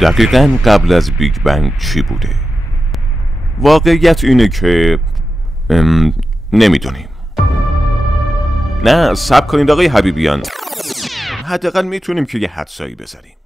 دقیقا قبل از بیگ بنگ چی بوده؟ واقعیت اینه که نمی‌دونیم. نه صبر کنید آقای حبیبیان. حداقل می‌تونیم که یه حدسایی بزنیم.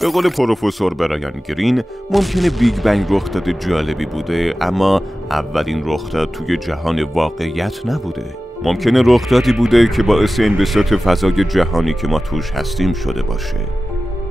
به قول پروفسور برایان گرین ممکنه بیگ بنگ رخداد جالبی بوده اما اولین رخداد توی جهان واقعیت نبوده. ممکنه رخدادی بوده که باعث انبساط فضای جهانی که ما توش هستیم شده باشه.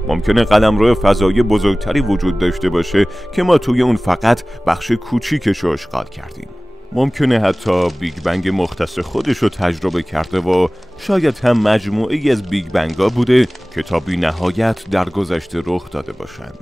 ممکنه قلمرو فضایی بزرگتری وجود داشته باشه که ما توی اون فقط بخش کوچیکش رو اشغال کردیم ممکنه حتی بیگ بنگ مختص خودش رو تجربه کرده و شاید هم مجموعه‌ای از بیگ بنگا بوده که تا بی نهایت در گذشته رخ داده باشند.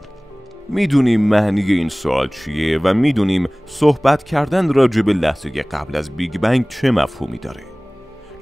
می‌دونیم معنی این سوال چیه و می‌دونیم صحبت کردن راجع به لحظه قبل از بیگ بنگ چه مفهومی داره.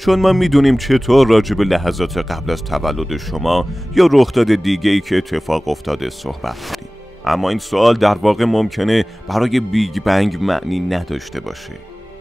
چون ما می‌دونیم چطور راجع به لحظات قبل از تولد شما یا رخداد دیگه ای که اتفاق افتاده صحبت کنیم. اما این سوال در واقع ممکنه برای بیگ بنگ معنی نداشته باشه.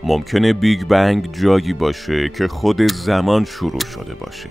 ممکنه بیگ بنگ جایی باشه که خود زمان شروع شده باشه.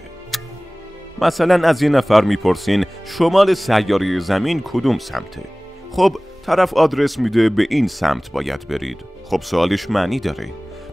مثلا از یه نفر می‌پرسین شمال سیاره زمین کدوم سمته؟ خب طرف آدرس میده به این سمت باید برید. خب سوالش معنی داره.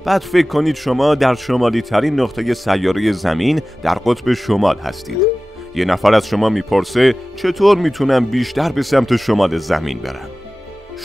بعد فکر کنید شما در شمالی ترین نقطه سیاره زمین در قطب شمال هستید. یه نفر از شما می‌پرسه چطور می‌تونم بیشتر به سمت شمال زمین برم.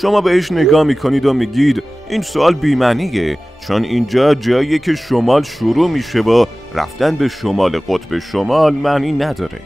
شما بهش نگاه می‌کنید و میگید این سوال بیمعنیه چون اینجا جایی که شمال شروع میشه و رفتن به شمال قطب شمال معنی نداره.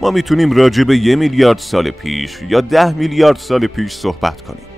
ما می‌تونیم راجع به یه میلیارد سال پیش یا ده میلیارد سال پیش صحبت کنیم.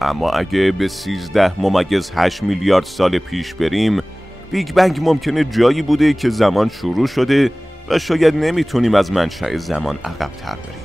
اما اگه به سیزده ممیز هشت میلیارد سال پیش بریم بیگ بنگ ممکنه جایی بوده که زمان شروع شده و شاید نمی‌تونیم از منشأ زمان عقب تر بریم.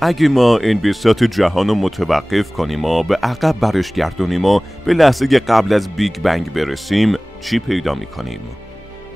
اگه ما انبساط جهان رو متوقف کنیم و به عقب برش گردونیم و به لحظه قبل از بیگ بنگ برسیم چی پیدا می‌کنیم؟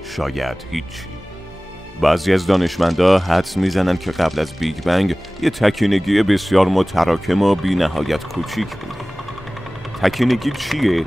شاید هیچی. بعضی از دانشمندا حدس می‌زنن که قبل از بیگ بنگ یه تکینگی بسیار متراکم و بی نهایت کوچیک بوده. تکینگی چیه؟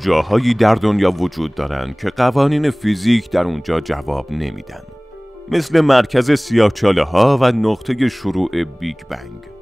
جاهایی در دنیا وجود دارند که قوانین فیزیک در اونجا جواب نمیدن مثل مرکز سیاهچاله ها و نقطه شروع بیگ بنگ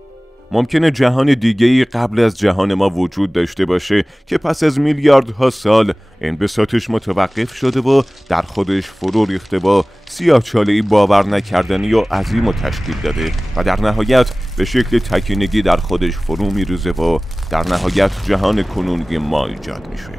ممکنه جهان دیگه‌ای قبل از جهان ما وجود داشته باشه که پس از میلیاردها سال انبساطش متوقف شده و در خودش فرو ریخته یا سیاهچاله باور نکردنی و عظیم رو تشکیل داده و در نهایت به شکل تکینگی در خودش فرو میروزه و در نهایت جهان کنونی ما ایجاد میشه.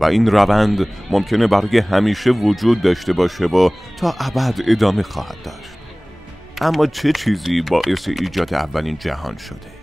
و این روند ممکنه برای همیشه وجود داشته باشه و تا ابد ادامه خواهد داشت. اما چه چیزی باعث ایجاد اولین جهان شده؟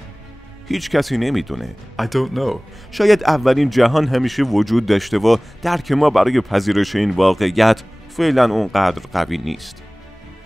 هیچ کسی نمی‌دونه. I don't know. شاید اولین جهان همیشه وجود داشته و درک ما برای پذیرش این واقعیت فعلا اونقدر قوی نیست.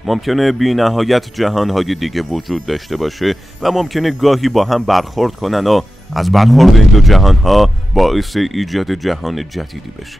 ممکنه بی نهایت جهانهای دیگه وجود داشته باشه و ممکنه گاهی با هم برخورد کنن و از برخورد این دو جهان ها باعث ایجاد جهان جدیدی بشه.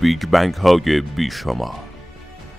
بیگ بنگ های بی شمار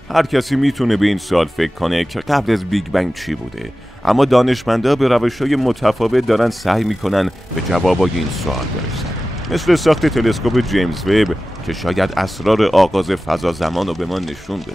هر کسی می‌تونه به این سوال فکر کنه که قبل از بیگ بنگ چی بوده. اما دانشمندا به روش های متفاوت دارن سعی می‌کنن به جوابای این سوال برسن. مثل ساخت تلسکوپ جیمز وب که شاید اسرار آغاز فضا زمان رو به ما نشون بده.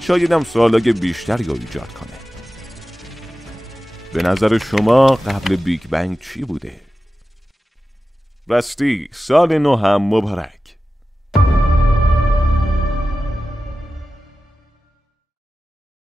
شاید هم سوالای بیشتری رو ایجاد کنه. به نظر شما قبل بیگ بنگ چی بوده؟ راستی سال نو هم مبارک.